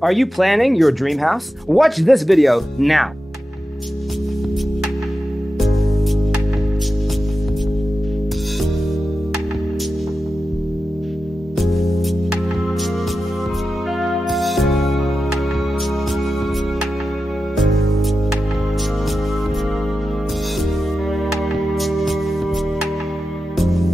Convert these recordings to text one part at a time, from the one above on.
Are you planning your dream house? Watch this video now.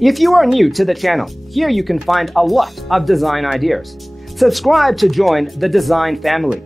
If you are new to the channel, here you can find a lot of design ideas. Subscribe to join the design family.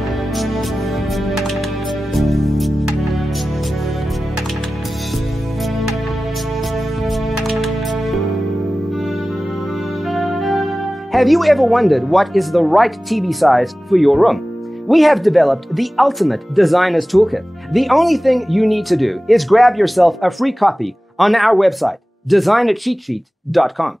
Have you ever wondered what is the right TV size for your room? We have developed the ultimate designer's toolkit. The only thing you need to do is grab yourself a free copy on our website, designercheatsheet.com.